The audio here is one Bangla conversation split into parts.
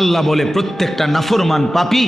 আল্লাহ বলে, প্রত্যেকটা নাফরমান পাপি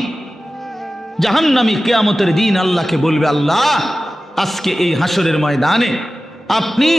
জাহান্নামী কেয়ামতের দিন আল্লাহকে বলবে, আল্লাহ, আজকে এই হাসরের ময়দানে আপনি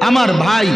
আমার ভাই,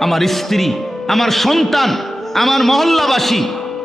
আমার স্ত্রী, আমার সন্তান, আমার মহল্লাবাসী,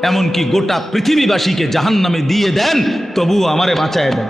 এমনকি গোটা পৃথিবীবাসীকে জাহান্নামে দিয়ে দেন তবু আমারে বাঁচায় দেন।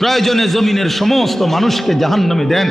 প্রয়োজনে জমিনের সমস্ত মানুষকে জাহান্নামে দেন।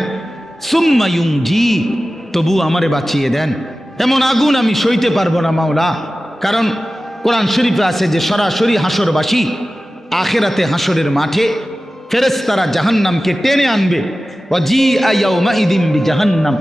সুম্মায়ুং জি তবু আমারে বাঁচিয়ে দেন। এমন আগুন আমি সইতে পারব না, মাওলা। কারণ কোরআন শরীফে আছে যে, সরাসরি হাসরবাসী আখেরাতে হাসরের মাঠে ফেরেস্তারা জাহান্নামকে টেনে আনবে। ও জি আইয়াউমাইদিন বি জাহান্নাম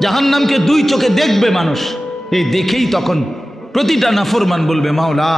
জাহান্নামকে দুই চোখে দেখবে মানুষ। এই দেখেই তখন প্রতিটা নাফরমান বলবে, মাওলা,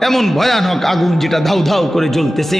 এমন ভয়ানক আগুন যেটা ধাউ ধাউ করে জ্বলতেছে।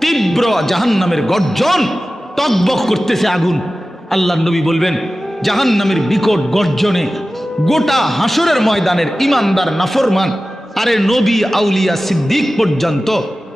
তীব্র জাহান্নামের গর্জন, টকবক করতেছে আগুন। আল্লাহ নবী বলবেন, জাহান্নামের বিকট গর্জনে গোটা হাসরের ময়দানের ইমানদার, নাফরমান, আরে নবী আউলিয়া সিদ্দিক পর্যন্ত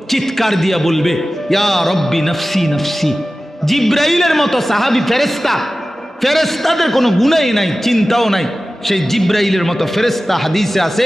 চিৎকার দিয়া বলবে, ইয়া রব্বি নফসি নফসি। জিব্রাইলের মতো সাহাবি ফেরেস্তা ফেরেস্তাদের কোনো গুণাই নাই, চিন্তাও নাই। সেই জিব্রাইলের মতো ফেরেস্তা হাদিসে আছে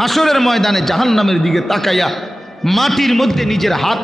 হাসরের ময়দানে জাহান্নামের দিকে তাকাইয়া মাটির মধ্যে নিজের হাত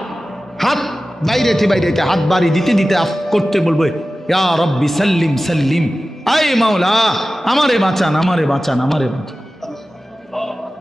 হাত বাইরেতে বাইরেতে হাত বাড়ি দিতে দিতে করতে বলবে ইয়া রব্বি সাল্লিম সাল্লিম। আয় মাওলা, আমারে বাঁচান আমারে বাঁচান আমারে বাঁচান।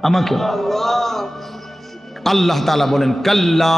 আমাকে আল্লাহ তালা বলেন, কাল্লা।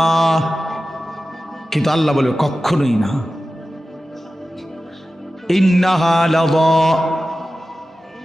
কিন্তু আল্লাহ বলে, কখনোই না।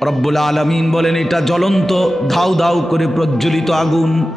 রব্বুল আলমিন বলেন, এটা জ্বলন্ত, ধাউ ধাউ করে প্রজ্বলিত আগুন।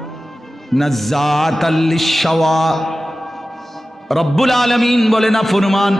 রব্বুল আলমিন বলে না ফরমান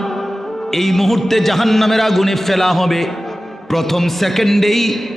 এই মুহূর্তে জাহান্নামের আগুনে ফেলা হবে। প্রথম সেকেন্ডেই,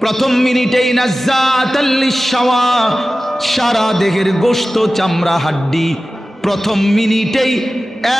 প্রথম মিনিটেই নাজ্জাতাল লিশ্বাওয়া। সারা দেহের গোস্ত চামড়া, হাড্ডি। প্রথম মিনিটেই,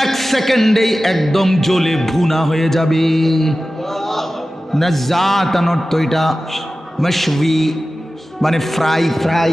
এক সেকেন্ডেই একদম জ্বলে ভুনা হয়ে যাবে। অর্থ এটা মশবি মানে ফ্রাই ফ্রাই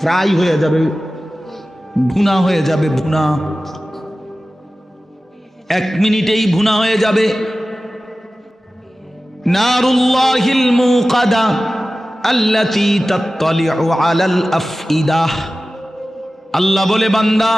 ফ্রাই হয়ে যাবে, ভুনা হয়ে যাবে, ভুনা। এক মিনিটেই ভুনা হয়ে যাবে। নারুল্লাহিল মুকাদা আল্লাতী তাত্তালিউ আলাল আফইদাহ আল্লাহ বলে বান্দা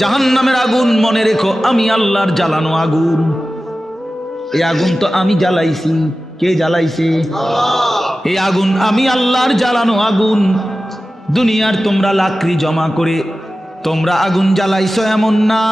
জাহান্নামের আগুন মনে রেখো আমি আল্লাহর জ্বালানো আগুন। এই আগুন তো আমি জ্বালাইছি। কে জ্বালাইছে? এই আগুন আমি আল্লাহর জ্বালানো আগুন। দুনিয়ার তোমরা লাকড়ি জমা করে তোমরা আগুন জ্বালাইছো এমন না।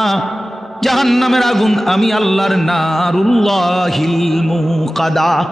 জাহান্নামের আগুন, আমি আল্লাহর নারুল্লাহিল মুকাদা।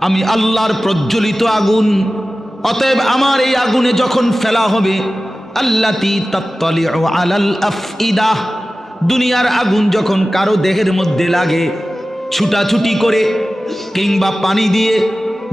আমি আল্লাহর প্রজ্বলিত আগুন। অতএব আমার এই আগুনে যখন ফেলা হবে, আল্লাতি তাত্তালিউ আলাল আফইদা। দুনিয়ার আগুন যখন কারও দেহের মধ্যে লাগে, ছুটাছুটি করে কিংবা পানি দিয়ে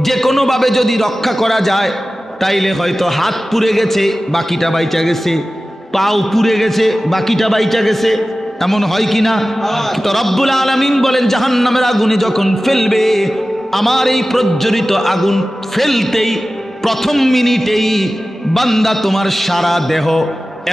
যে কোনোভাবে যদি রক্ষা করা যায়, তাইলে হয়তো হাত পুড়ে গেছে, বাকিটা বাইচা গেছে, পাও পুড়ে গেছে, বাকিটা বাইচা গেছে। এমন হয় কি না তো রব্বুল আলমিন বলেন, জাহান্নামের আগুনে যখন ফেলবে, আমার এই প্রজ্বলিত আগুন ফেলতেই প্রথম মিনিটেই বান্দা তোমার সারা দেহ,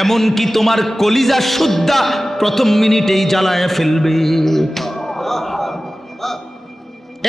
এমনকি তোমার কলিজা শুদ্ধা প্রথম মিনিটেই জ্বালায় ফেলবে।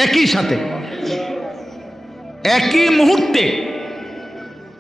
একই সাথে, একই মুহূর্তে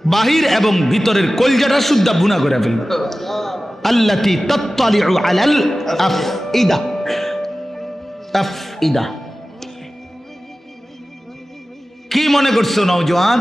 বাহির এবং ভিতরের কলজাটা শুদ্ধা বুনা করে ফেলবে। আল্লাতি তত্তালিউ আলাল আফইদা আফইদা কি মনে করছ নওজোয়ান?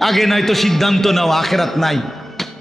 আগে নাই তো সিদ্ধান্ত নাও, আখেরাত নাই।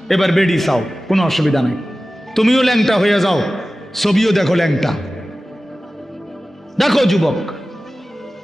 এবার বেডি চাও, কোনো অসুবিধা নাই। তুমিও ল্যাংটা হয়ে যাও, ছবিও দেখো ল্যাংটা। দেখো যুবক,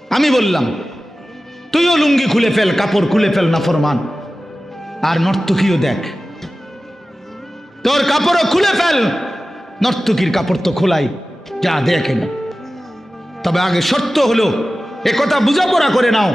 আমি বললাম, তুইও লুঙ্গি খুলে ফেল, কাপড় খুলে ফেল না ফরমান। আর নর্তকীও দেখ। তোর কাপড়ও খুলে ফেল। নর্তকীর কাপড় তো খোলাই, যা দেখে না। তবে আগে শর্ত হলো, এ কথা বুঝাপড়া করে নাও।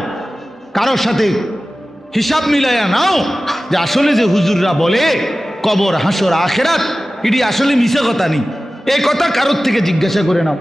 কারোর সাথে হিসাব মিলাইয়া নাও, যে আসলে যে হুজুররা বলে, কবর, হাসর, আখেরাত এটি আসলে মিশে কথা নেই। এই কথা কারোর থেকে জিজ্ঞাসা করে নাও।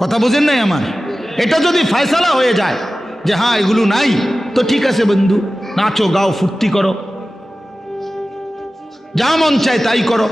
কথা বোঝেন নাই আমার? এটা যদি ফয়সালা হয়ে যায়, যে হ্যাঁ এগুলো নাই, তো ঠিক আছে বন্ধু, নাচো, গাও, ফুর্তি করো। যা মন চায় তাই করো।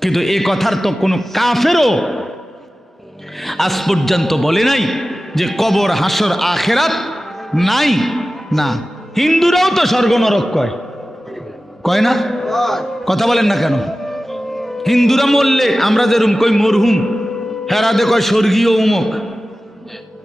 কিন্তু এ কথার তো কোনো কাফেরও আজ পর্যন্ত বলে নাই যে কবর, হাসর, আখেরাত নাই। না, হিন্দুরাও তো স্বর্গ নরক কয়। কয় না? কথা বলেন না কেন? হিন্দুরা মরলে আমরা যেরুম কই মরহুম, হেরাদে কয় স্বর্গীয় উমক।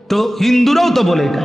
তো হিন্দুরাও তো বলে এটা।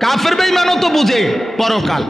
কাফের বেইমানও তো বুঝে পরকাল।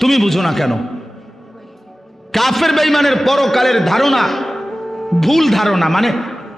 তুমি বুঝো না কেন? কাফের বেইমানের পরকালের ধারণা ভুল ধারণা মানে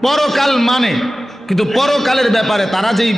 পরকাল মানে। কিন্তু পরকালের ব্যাপারে তারা যেই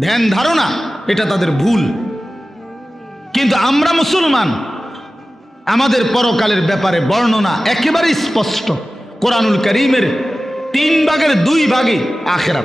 ধ্যান ধারণা, এটা তাদের ভুল। কিন্তু আমরা মুসলমান, আমাদের পরকালের ব্যাপারে বর্ণনা একেবারেই স্পষ্ট। কোরআনুল করিমের তিন ভাগের দুই ভাগে আখেরাত।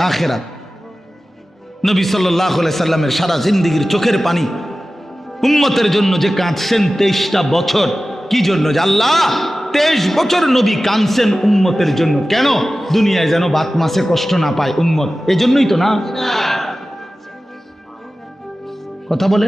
আখেরাত। নবী সাল্লাহ সাল্লামের সারা জিন্দিগির চোখের পানি উম্মতের জন্য যে কাঁদছেন তেইশটা বছর, কি জন্য আল্লাহ? তেইশ বছর নবী কাঁদছেন উম্মতের জন্য। কেন? দুনিয়ায় যেন বাত মাসে কষ্ট না পায় উম্মত। এই জন্যই তো না? কথা বলে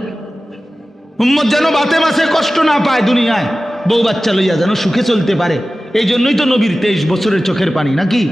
উম্মত যেন বাতে মাসে কষ্ট না পায় দুনিয়ায়, বউ বাচ্চা লইয়া যেন সুখে চলতে পারে। এই জন্যই তো নবীর তেইশ বছরের চোখের পানি, নাকি?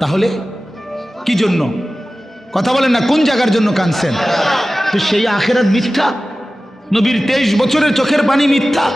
তাহলে কি জন্য? কথা বলেন না, কোন জায়গার জন্য কানছেন তো সেই আখেরাত মিথ্যা? নবীর তেইশ বছরের চোখের পানি মিথ্যা।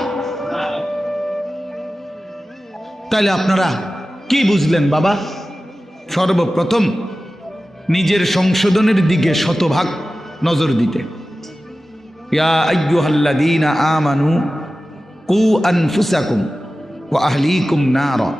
তাহলে আপনারা কি বুঝলেন বাবা? সর্বপ্রথম নিজের সংশোধনের দিকে শতভাগ নজর দিতে। আমানু কু আনফুসাকুম ওয়া আহলিকুম নারা।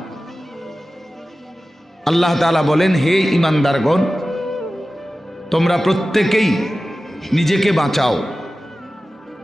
আল্লাহ তাআলা বলেন, হে ইমানদারগণ তোমরা প্রত্যেকেই নিজেকে বাঁচাও।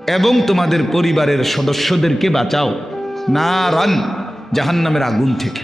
এবং তোমাদের পরিবারের সদস্যদেরকে বাঁচাও। না রান, জাহান্নামের আগুন থেকে।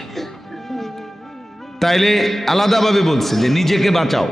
তাইলে আলাদাভাবে বলছে যে, নিজেকে বাঁচাও।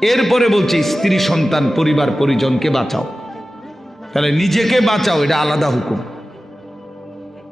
এরপরে বলছে, স্ত্রী, সন্তান, পরিবার, পরিজনকে বাঁচাও। তাহলে নিজেকে বাঁচাও, এটা আলাদা হুকুম।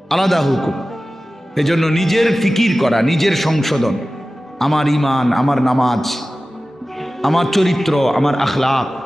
আলাদা হুকুম। এজন্য নিজের ফিকির করা, নিজের সংশোধন। আমার ইমান আমার নামাজ, আমার চরিত্র, আমার আখলাক।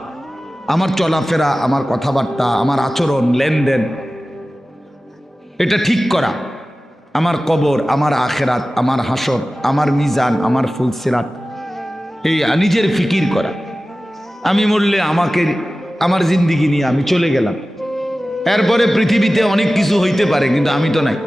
আমার চলাফেরা, আমার কথাবার্তা, আমার আচরণ, লেনদেন, এটা ঠিক করা। আমার কবর, আমার আখেরাত, আমার হাসর, আমার মিজান, আমার ফুলসিরাত, এই নিজের ফিকির করা। আমি মরলে আমাকে, আমার জিন্দিগি নিয়ে আমি চলে গেলাম। এরপরে পৃথিবীতে অনেক কিছু হইতে পারে, কিন্তু আমি তো নাই।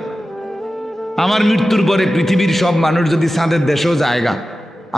আমার মৃত্যুর পরে পৃথিবীর সব মানুষ যদি সাঁদের দেশেও জায়গা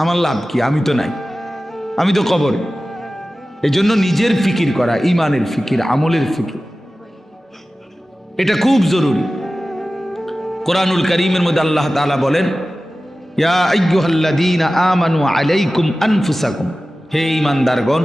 আমার লাভ কি? আমি তো নাই। আমি তো কবরে। এই জন্য নিজের ফিকির করা ইমানের ফিকির, আমলের ফিকির। এটা খুব জরুরি। কোরআনুল করিমের মধ্যে আল্লাহ তাআলা বলেন হে ঈমানদারগণ,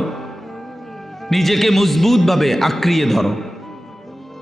নিজেকে মজবুতভাবে আঁকড়িয়ে ধরো।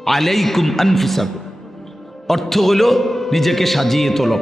আলাইকুম আনফুসাকুম। অর্থ হলো নিজেকে সাজিয়ে তোলো,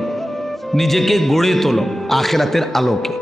নিজেকে গড়ে তোলো আখেরাতের আলোকে।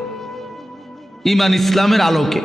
ইমান ইসলামের আলোকে।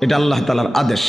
এটা আল্লাহ তালার আদেশ।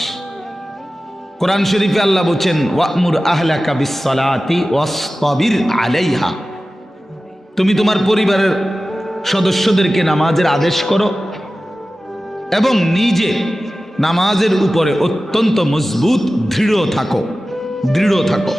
কোরআন শরীফে আল্লাহ বলছেন, ওয়ামুর আহলাকা বিসলাতি ওয়াসতাবির আলাইহা। তুমি তোমার পরিবারের সদস্যদেরকে নামাজের আদেশ করো এবং নিজে নামাজের উপরে অত্যন্ত মজবুত, দৃঢ় থাকো দৃঢ় থাকো।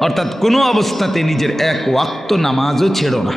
অর্থাৎ কোনো অবস্থাতে নিজের এক ওয়াক্ত নামাজও ছেড়ো না।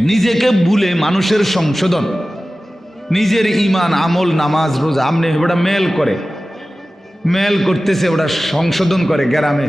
নিজেকে ভুলে মানুষের সংশোধন নিজের ইমান আমল, নামাজ, রোজা, আমনে ওটা মেল করে। মেল করতেছে, ওটা সংশোধন করে গ্রামে।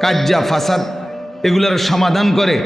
কাজ্জা, ফাসাদ, এগুলার সমাধান করে।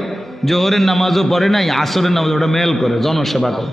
জোহরের নামাজও পড়ে নাই, আসরের নামাজ ওটা মেল করে, জনসেবা করে।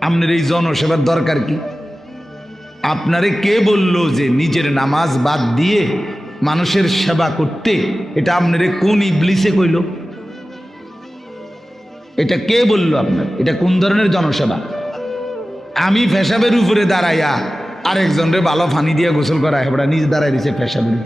আপনার এই জনসেবার দরকার কি? আপনারে কে বলল যে নিজের নামাজ বাদ দিয়ে মানুষের সেবা করতে? এটা আপনারে কোন ইবলিসে কইল? এটা কে বলল আপনার? এটা কোন ধরনের জনসেবা? আমি ফেসাবের উপরে দাঁড়াইয়া আরেকজনরে ভালো ফানি দিয়ে গোসল করা ওটা নিজে দাঁড়াই দিছে ফেসাবের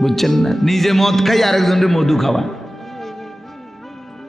বুঝছেন না? নিজে মদ খাই, আরেকজনরে মধু খাওয়া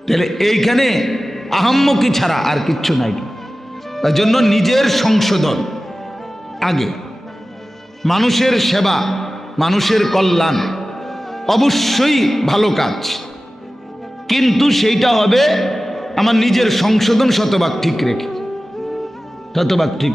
তাহলে এইখানে আহাম্মকি ছাড়া আর কিচ্ছু নাই। তার জন্য নিজের সংশোধন আগে। মানুষের সেবা, মানুষের কল্যাণ অবশ্যই ভালো কাজ। কিন্তু সেইটা হবে আমার নিজের সংশোধন শতভাগ ঠিক রেখে। শতভাগ ঠিক।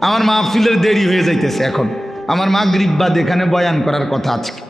আমার মাহফিলের দেরি হয়ে যাইতেছে এখন। আমার মা গ্রিববাদ এখানে বয়ান করার কথা আজকে।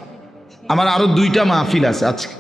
আমার আরও দুইটা মাহফিল আছে আজকে।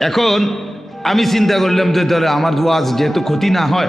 এখন আমি চিন্তা করলাম যে তাহলে আমার ওয়াজ যেহেতু ক্ষতি না হয়,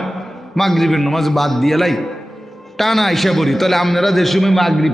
মাগরিবের নামাজ বাদ দিয়ে লাই, টানা আইসা পড়ি। তাহলে আপনারা যে সময় মাগরিব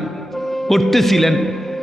পড়তেছিলেন,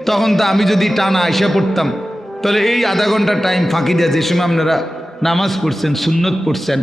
তখন তো আমি যদি টানা আইসা পড়তাম, তাহলে এই আধা ঘণ্টা টাইম ফাঁকি দেয় যে সময় আপনারা নামাজ পড়ছেন সুন্নত পড়ছেন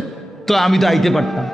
তো আমি তো আইতে পারতাম।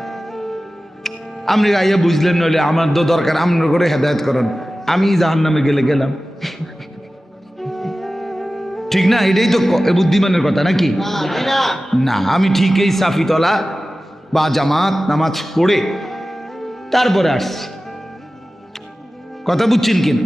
আপনি আইয়া বুঝলেন নইলে আমার তো দরকার আপনার করে হেদায়ত করেন আমি জাহান নামে গেলে গেলাম। ঠিক না? এটাই তো বুদ্ধিমানের কথা নাকি? না আমি ঠিকই সাফিতলা বা জামাত নামাজ পড়ে তারপরে আসছি। কথা বুঝছেন কিনা?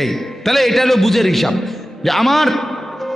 এই তাহলে এটা হলো বুঝের হিসাব। যে আমার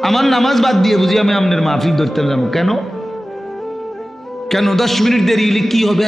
আমার নামাজ বাদ দিয়ে বুঝি আমি আপনার মাহফিল ধরতে যাব। কেন? কেন? দশ মিনিট দেরি হলে কি হবে?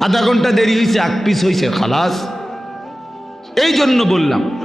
আধা ঘণ্টা দেরি হয়েছে এক পিস হয়েছে খালাস। এই জন্য বললাম,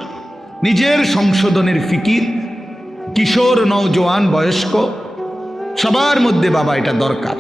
নিজের সংশোধনের ফিকির, কিশোর, নওজোয়ান, বয়স্ক, সবার মধ্যে বাবা এটা দরকার।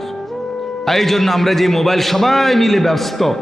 এই জন্য আমরা যে মোবাইল সবাই মিলে ব্যস্ত,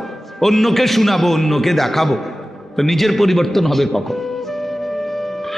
অন্যকে শোনাবো, অন্যকে দেখাবো, তো নিজের পরিবর্তন হবে কখন?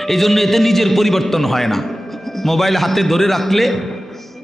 এই জন্য এতে নিজের পরিবর্তন হয় না। মোবাইল হাতে ধরে রাখলে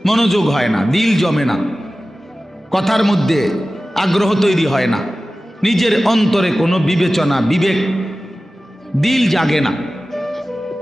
মনোযোগ হয় না, দিল জমে না। কথার মধ্যে আগ্রহ তৈরি হয় না। নিজের অন্তরে কোনো বিবেচনা, বিবেক, দিল জাগে না।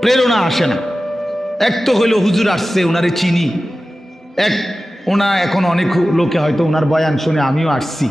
প্রেরণা আসে না। এক তো হইল হুজুর আসছে ওনারে চিনি। এক ওনা এখন অনেক লোকে হয়তো ওনার বয়ান শুনে আমিও আসছি।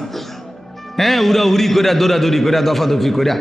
হ্যাঁ উড়া উড়ি করে দৌড়াদৌড়ি করে দফাদফি করে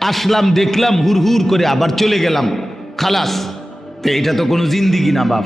আসলাম, দেখলাম হুর হুর করে আবার চলে গেলাম। খালাস। তো এটা তো কোনো জিন্দিগি না, বাপ।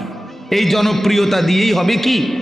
এই জনপ্রিয়তা দিয়েই হবে কি?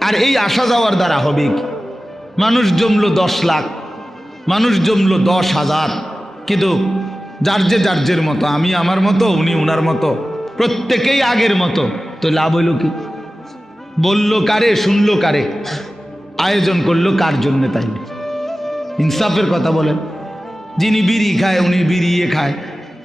আর এই আসা যাওয়ার দ্বারা হবে কি? মানুষ জমলো দশ লাখ, মানুষ জমলো দশ হাজার। কিন্তু যার যে যার্যের মতো, আমি আমার মতো, উনি উনার মতো, প্রত্যেকেই আগের মতো, তো লাভ হইল কি? বলল কারে, শুনলো কারে? আয়োজন করল কার জন্যে তাইলে ইনসাফের কথা বলেন। যিনি বিড়ি খায়, উনি বিড়িয়ে খায়।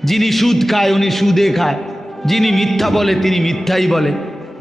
যিনি সুদ খায়, উনি সুদে খায়। যিনি মিথ্যা বলে, তিনি মিথ্যাই বলে।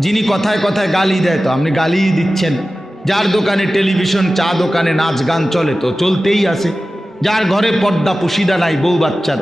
যিনি কথায় কথায় গালি দেয় তো, আপনি গালিই দিচ্ছেন। যার দোকানে টেলিভিশন, চা দোকানে নাচ গান চলে তো, চলতেই আছে। যার ঘরে পর্দা, পুশিদা নাই, বউ বাচ্চার।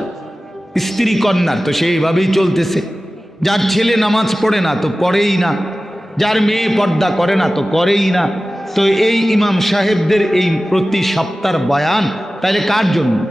স্ত্রী কন্যার তো সেইভাবেই চলতেছে। যার ছেলে নামাজ পড়ে না তো পড়েই না। যার মেয়ে পর্দা করে না তো করেই না। তো এই ইমাম সাহেবদের এই প্রতি সপ্তাহ বয়ান তাহলে কার জন্য?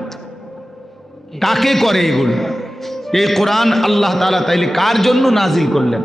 কাকে করে এগুলো? এই কোরআন আল্লাহ তালা তাইলে কার জন্য নাজিল করলেন?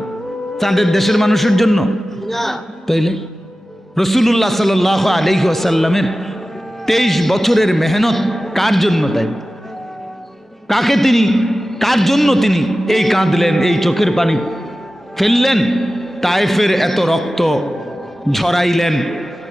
তাদের দেশের মানুষের জন্য? তাইলে? রসুল্লাহ সাল আলহি আসাল্লামের তেইশ বছরের মেহনত কার জন্য তাই কাকে তিনি, কার জন্য তিনি এই কাঁদলেন, এই চোখের পানি ফেললেন? তায়েফের এত রক্ত ঝরাইলেন,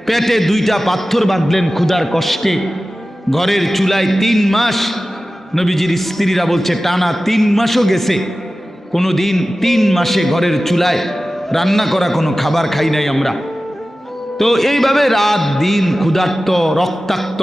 পেটে দুইটা পাথর বাঁধলেন ক্ষুধার কষ্টে, ঘরের চুলায় তিন মাস নবীজির স্ত্রীরা বলছে, টানা তিন মাসও গেছে। কোনো দিন তিন মাসে ঘরের চুলায় রান্না করা কোনো খাবার খাই নাই আমরা। তো এইভাবে রাত, দিন ক্ষুধার্ত, রক্তাক্ত,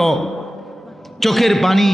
চোখের পানি,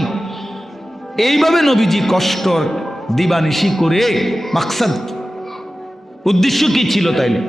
এইভাবে নবীজি কষ্ট, দিবানিশি করে মাকসাদ, উদ্দেশ্য কি ছিল তাইলে?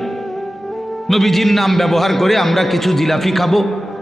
নবীজির নাম ব্যবহার করে আমরা কিছু জিলাফি খাব,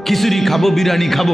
খিচুড়ি খাব, বিরিয়ানি খাব।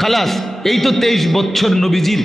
খালাস, এই তো তেইশ বছর নবীজির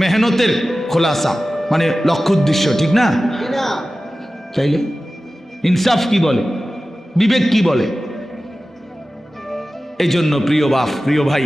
মেহনতের খোলাসা মানে লক্ষ্য উদ্দেশ্য, ঠিক না? চাইলে? ইনসাফ কি বলে? বিবেক কি বলে? এই জন্য প্রিয় বাপ, প্রিয় ভাই,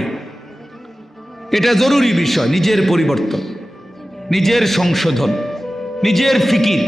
এটা জরুরি বিষয়, নিজের পরিবর্তন, নিজের সংশোধন, নিজের ফিকির,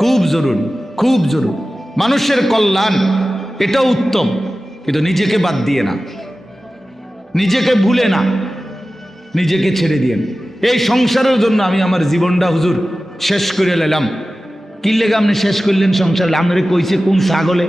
খুব জরুরি খুব জরুরি। মানুষের কল্যাণ এটা উত্তম, কিন্তু নিজেকে বাদ দিয়ে না। নিজেকে ভুলে না। নিজেকে ছেড়ে দিয়ে। না। এই সংসারের জন্য আমি আমার জীবনটা হুজুর শেষ করে নিলাম। কি লেগে আপনি শেষ করলেন সংসার? আপনারে কইছে কোন ছাগলে?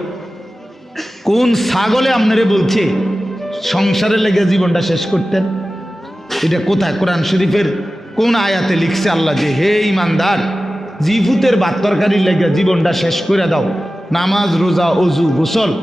কোন ছাগলে আপনারে বলছে সংসারে লেগে জীবনটা শেষ করতেন এটা কোথায়? কোরআন শরীফের কোন আয়াতে লিখছে আল্লাহ যে, হে ইমানদার জিফুতের ভাত তরকারির লেগে জীবনটা শেষ করে দাও। নামাজ, রোজা, অজু, গোসল,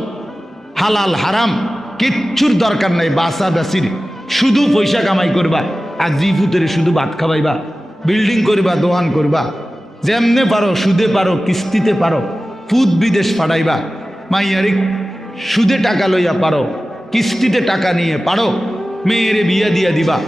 হালাল, হারাম কিচ্ছুর দরকার নাই, বাসা বাসির। শুধু পয়সা কামাই করবা, আর জিফুতের শুধু ভাত খাওয়াইবা, বিল্ডিং করবা দোহান করবা। যেমনে পারো, সুদে পারো, কিস্তিতে পারো ফুদ বিদেশ পাঠাইবা মাইয়ারি, সুদে টাকা লইয়া পারো, কিস্তিতে টাকা নিয়ে পারো, মেয়েরে বিয়া দিয়া দিবা।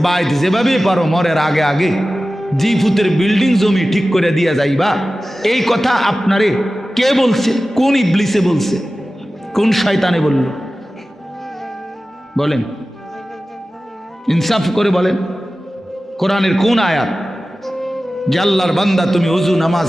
বাইত যেভাবে পারো, মরের আগে আগে জি ফুতের বিল্ডিং জমি ঠিক করে দিয়া যাইবা। এই কথা আপনারে কে বলছে? কোন ইবলিসে বলছে? কোন শয়তানে বলল? বলেন। ইনসাফ করে বলেন। কোরআনের কোন আয়াত? যে আল্লাহর বান্দা, তুমি অজু নামাজ,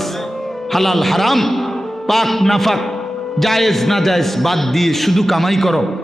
হালাল, হারাম, পাক, নাফাক, জায়েজ না জায়েজ বাদ দিয়ে শুধু কামাই করো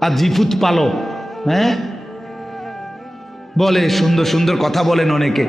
আর জিফুত পালো হ্যাঁ? বলে, সুন্দর সুন্দর কথা বলেন অনেকে।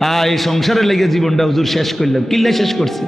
আ এই সংসারে লেগে জীবনটা হুজুর শেষ করলাম। কিল্লা শেষ করছে?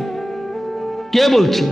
কে বলছে?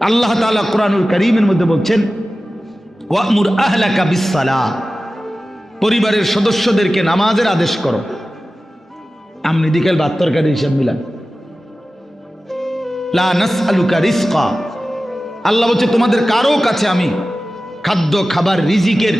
আল্লাহ তাআলা কোরআনুল করিমের মধ্যে বলছেন ওয়ামুর আহলাকা বিসালা পরিবারের সদস্যদেরকে নামাজের আদেশ করো। আমনি দিকেল ভাত তরকারি হিসাব মিলান। আল্লাহ বলছে, তোমাদের কারও কাছে আমি খাদ্য, খাবার, রিজিকের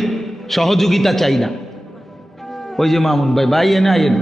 সহযোগিতা চাই না। ওই যে মামুন ভাই ভাই, এনে আইন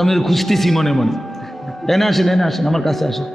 আমি খুঁজতেছি মনে মনে। এনে আসেন এনে আসেন, আমার কাছে আসেন।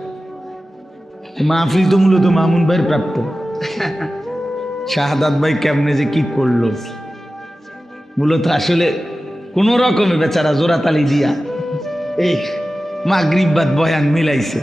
মাহফিল তো মূলত মামুন ভাইয়ের প্রাপ্ত। শাহাদাত ভাই কেমনে যে কি করল? মূলত আসলে কোন রকমে বেচারা জোড়াতালি দিয়া এই মাগরিবাদ বয়ান মিলাইছে।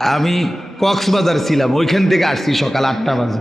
আমি কক্সবাজার ছিলাম, ওইখান থেকে আসছি সকাল আটটা বাজে।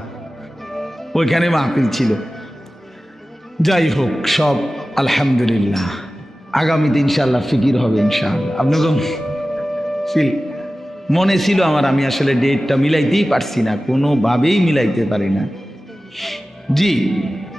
ওইখানে মাহফিল ছিল। যাই হোক, সব আলহামদুলিল্লাহ। আগামীতে ইনশাল্লাহ ফিকির হবে ইনশাআল্লাহ। আপনাকে ফিল মনে ছিল আমার, আমি আসলে ডেটটা মিলাইতেই পারছি না, কোনোভাবেই মিলাইতে পারি না। জি,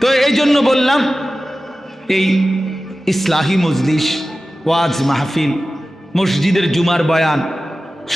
তো এই জন্য বললাম, এই ইসলাহি মজলিস, ওয়াজ, মাহফিল, মসজিদের জুমার বয়ান,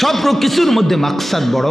সব কিছুর মধ্যে মাকসাদ বড়,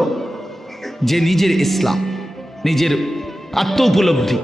যে নিজের ইসলাম, নিজের আত্ম উপলব্ধি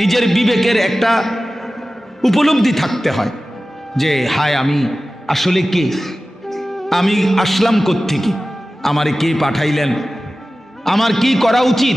নিজের বিবেকের একটা উপলব্ধি থাকতে হয়, যে হায় আমি আসলে কে? আমি আসলাম কোত্থেকে? আমারে কে পাঠাইলেন? আমার কি করা উচিত?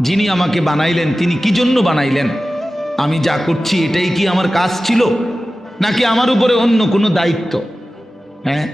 যিনি আমাকে বানাইলেন, তিনি কি জন্য বানাইলেন? আমি যা করছি, এটাই কি আমার কাজ ছিল? নাকি আমার উপরে অন্য কোনো দায়িত্ব? হ্যাঁ?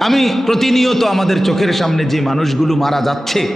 আমি প্রতিনিয়ত আমাদের চোখের সামনে যে মানুষগুলো মারা যাচ্ছে,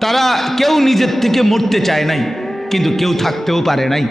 তারা কেউ নিজের থেকে মরতে চায় নাই, কিন্তু কেউ থাকতেও পারে নাই।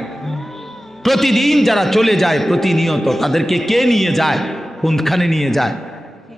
প্রতিদিন যারা চলে যায়, প্রতিনিয়ত তাদেরকে কে নিয়ে যায়? কোনখানে নিয়ে যায়।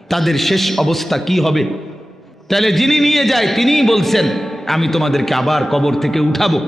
তাদের শেষ অবস্থা কি হবে? তাহলে যিনি নিয়ে যায় তিনিই বলছেন, আমি তোমাদেরকে আবার কবর থেকে উঠাবো।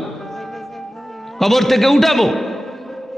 কবর থেকে উঠাবো।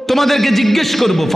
তোমাদেরকে জিজ্ঞেস করব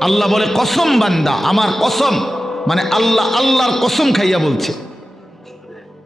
আল্লাহ বলে, কসম বান্দা, আমার কসম। মানে আল্লাহ, আল্লাহর কসম খাইয়া বলছে।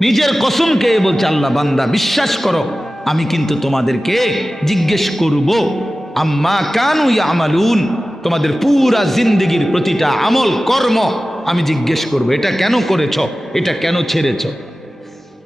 নিজের কসম কে বলছে, আল্লাহ বান্দা, বিশ্বাস করো, আমি কিন্তু তোমাদেরকে জিজ্ঞেস করব, আম্মা কানু আমালুন তোমাদের পুরা জিন্দগির প্রতিটা আমল, কর্ম আমি জিজ্ঞেস করব, এটা কেন করেছ? এটা কেন ছেড়েছ?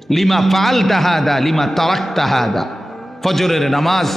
লিমা ফাল তাহাদা লিমা তারাক তাহাদা ফজরের নামাজ,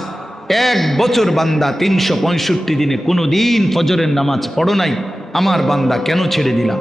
এক বছর বান্দা তিনশো পঁয়ষট্টি দিনে কোনো দিন ফজরের নামাজ পড়ো নাই, আমার বান্দা কেন ছেড়ে দিলাম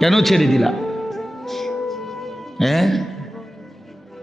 কেন ছেড়ে দিলা? হ্যাঁ?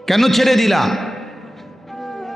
কেন ছেড়ে দিলা?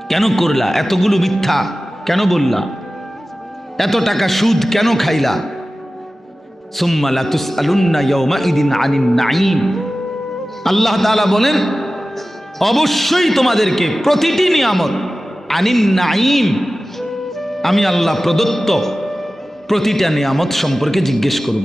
কেন করলা? এতগুলো মিথ্যা কেন বললা? এত টাকা সুদ কেন খাইলা? আল্লাহ তাআলা বলেন, অবশ্যই তোমাদেরকে প্রতিটি নিয়ামত আনিন নাঈম। আমি আল্লাহ প্রদত্ত প্রতিটা নিয়ামত সম্পর্কে জিজ্ঞেস করব।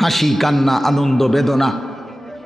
হাসি, কান্না, আনন্দ, বেদনা,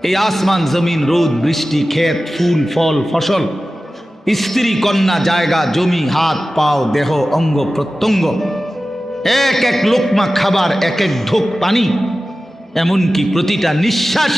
এই আসমান, জমিন, রোদ, বৃষ্টি, ক্ষেত, ফুল, ফল, ফসল, স্ত্রী, কন্যা, জায়গা, জমি, হাত, পাও, দেহ, অঙ্গ, প্রত্যঙ্গ এক এক লোকমা খাবার, এক এক ঢোক পানি, এমনকি প্রতিটা নিঃশ্বাস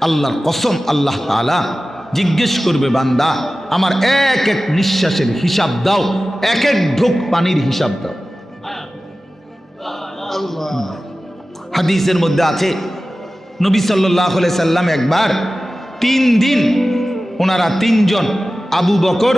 আল্লাহর কসম আল্লাহ তালা জিজ্ঞেস করবে, বান্দা, আমার এক এক নিঃশ্বাসের হিসাব দাও, এক এক ঢোক পানির হিসাব দাও। হাদিসের মধ্যে আছে, নবী সাল্লাহ সাল্লাম একবার তিন দিন ওনারা তিনজন, আবু বকর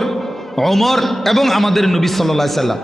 অমর এবং আমাদের নবী সাল্লা সাল্লাম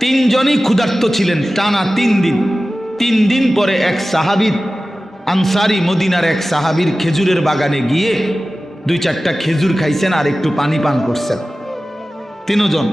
তিনজনই ক্ষুধার্ত ছিলেন টানা তিন দিন। তিন দিন পরে এক সাহাবির, আনসারি মদিনার এক সাহাবির খেজুরের বাগানে গিয়ে দুই চারটা খেজুর খাইছেন আর একটু পানি পান করছেন। তিনজন।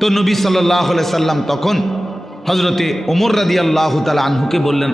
তো নবী সাল্লাহ সাল্লাম তখন হজরতে ওমর রাদি আল্লাহ তালা আনহুকে বললেন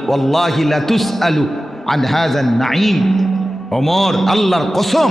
লাতুস আলু আনহাজান নাইম ওমর, আল্লাহর কসম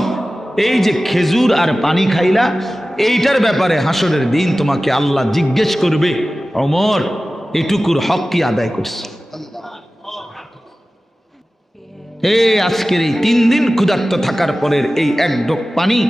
এই যে খেজুর আর পানি খাইলা, এইটার ব্যাপারে হাসরের দিন তোমাকে আল্লাহ জিজ্ঞেস করবে, অমর, এটুকুর হক কি আদায় করছে এই আজকের এই তিন দিন ক্ষুধার্ত থাকার পরের এই এক ডোক পানি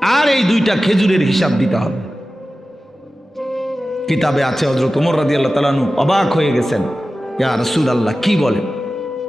আর এই দুইটা খেজুরের হিসাব দিতে হবে। কিতাবে আছে হজরত উমর রাজি আল্লাহ তালানু অবাক হয়ে গেছেন। ইয়া রসুল আল্লাহ কি বলেন?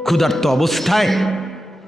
ক্ষুধার্ত অবস্থায়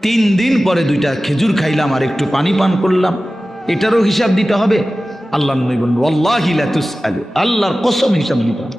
তিন দিন পরে দুইটা খেজুর খাইলাম আর একটু পানি পান করলাম। এটারও হিসাব দিতে হবে। আল্লাহ নবী বলল আল্লাহি লাতুস আলু আল্লাহর কসম হিসাব দিতে হবে।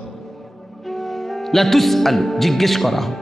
লাতুস আলু জিজ্ঞেস করা হবে।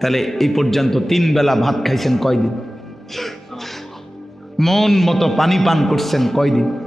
তাহলে এই পর্যন্ত তিন বেলা ভাত খাইছেন কয়দিন? মন মতো পানি পান করছেন কয়দিন?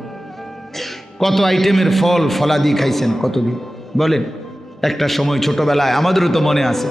কত আইটেমের ফল, ফলাদি খাইছেন কতদিন? বলেন, একটা সময় ছোটবেলায় আমাদেরও তো মনে আছে।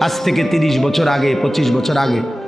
আজ থেকে তিরিশ বছর আগে, পঁচিশ বছর আগে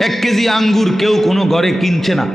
এক কেজি আঙ্গুর কেউ কোনো ঘরে কিনছে না।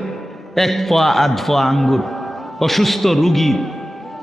এক ফোয়া, আধ ফোয়া আঙ্গুর। অসুস্থ রুগী।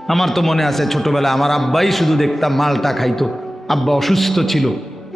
আমার তো মনে আছে ছোটবেলায় আমার আব্বাই শুধু দেখতাম মালটা খাইতো। আব্বা অসুস্থ ছিল।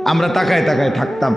আমরা তাকায় তাকায় থাকতাম।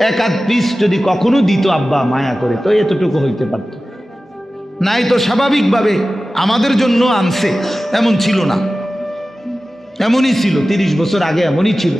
এক আধ পিস যদি কখনো দিত আব্বা মায়া করে, তো এতটুকু হইতে পারত। নাই তো স্বাভাবিকভাবে আমাদের জন্য আনছে, এমন ছিল না। এমনই ছিল, তিরিশ বছর আগে এমনই ছিল।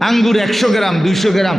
আঙ্গুর একশো গ্রাম, দুইশো গ্রাম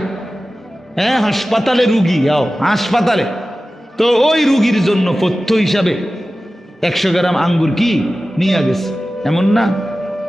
হ্যাঁ হাসপাতালে রুগী যাও হাসপাতালে। তো ওই রুগীর জন্য পথ্য হিসাবে একশো গ্রাম আঙ্গুর কি নিয়ে গেছে? এমন না?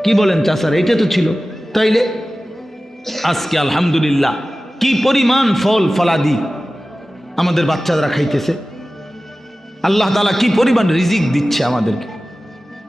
কি বলেন চাষার এটা তো ছিল। তাইলে আজকে আলহামদুলিল্লাহ কি পরিমাণ ফল ফলাদি আমাদের বাচ্চারা খাইতেছে। আল্লাহ তালা কি পরিমাণ রিজিক দিচ্ছে আমাদেরকে।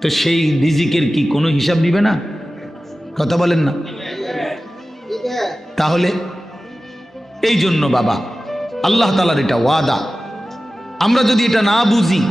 তো সেই রিজিকের কি কোনো হিসাব নিবে না? কথা বলেন না। তাহলে এই জন্য বাবা, আল্লাহ তালার এটা ওয়াদা। আমরা যদি এটা না বুঝি,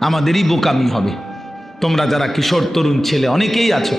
আমাদেরই বোকামি হবে। তোমরা যারা কিশোর তরুণ ছেলে, অনেকেই আছো।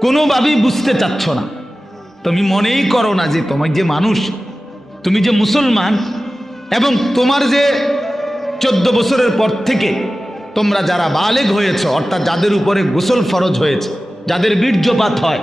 কোনোভাবেই বুঝতে চাচ্ছ না। তুমি মনেই করো না যে তোমার যে মানুষ, তুমি যে মুসলমান, এবং তোমার যে চোদ্দ বছরের পর থেকে তোমরা যারা বালেগ হয়েছ, অর্থাৎ যাদের উপরে গোসল ফরজ হয়েছে, যাদের বীর্যপাত হয়,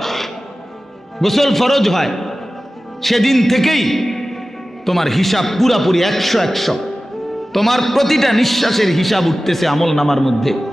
গোসল ফরজ হয় সেদিন থেকেই তোমার হিসাব পুরাপুরি একশো একশো। তোমার প্রতিটা নিঃশ্বাসের হিসাব উঠতেছে আমল নামার মধ্যে।